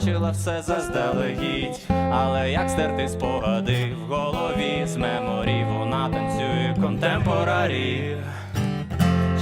бачила все заздалегідь, але як стерти спогади в голові з меморі, вона танцює контемпорарі.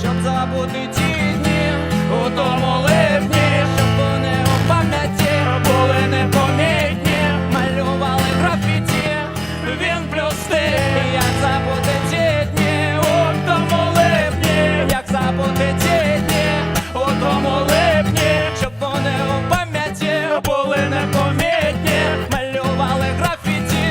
Щоб забути ті дні у тому липні,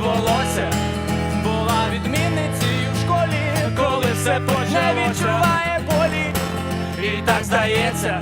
волосся. Була відмінницею в школі Коли все почалося. Не відчуває болі. І так здається.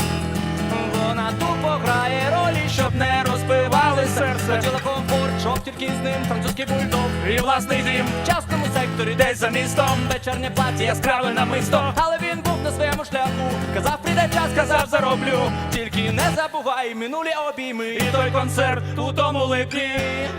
Вона тупо грає ролі, щоб не розбивали серце. Хотіла комфорт, щоб тільки з ним французький бульдог І власний дім. В частному секторі, десь за містом. Вечірнє плаття яскраве намисто. Але він був на своєму шляху. Казав, прийде час, казав, зароблю Тільки не забувай минулі обійми. І той концерт у тому липні.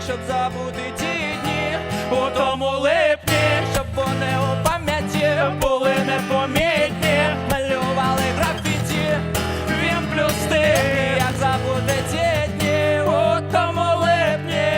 Щоб забути тому липні Щоб вони у пам'яті були непомітні. Малювали графіті він плюс ти, як забути ті дні. У тому липні.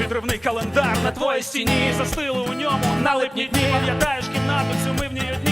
Відривний календар на твоїй стіні. Застили у ньому на липні дні. Пам'ятаєш кімнату, цю ми в ній одні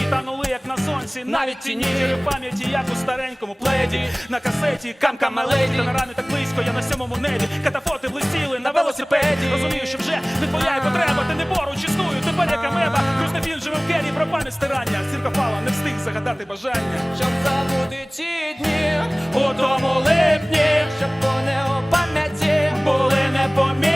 сонці. Навіть тіні Віри в пам'яті, як у старенькому пледі. На касеті камка маледі. Та на рамі так близько, я на сьомому небі. Катафоти блистіли на велосипеді. Розумію, що вже не твоя потреба. Ти не поруч існую, тепер як амеба. Фільм живе в кері про пам'ять стирання. Зірка пала, не встиг загадати бажання. Щоб забути ті дні у тому липні,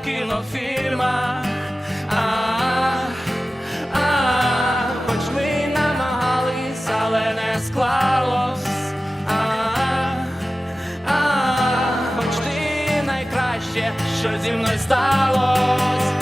в кінофільмах. А, а, хоч ми намагались, але не склалось. А, а, хоч ти найкраще, що зі мною сталось.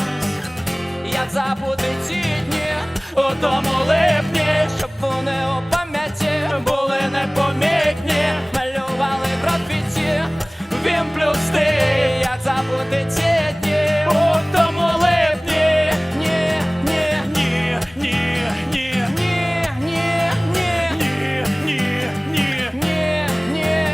Як забути ці дні у тому липні, щоб вони у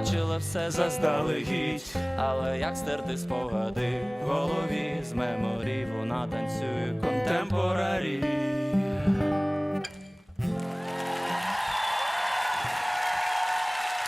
бачила все заздалегідь. Але як стерти спогади в голові з меморі, вона танцює контемпорарі.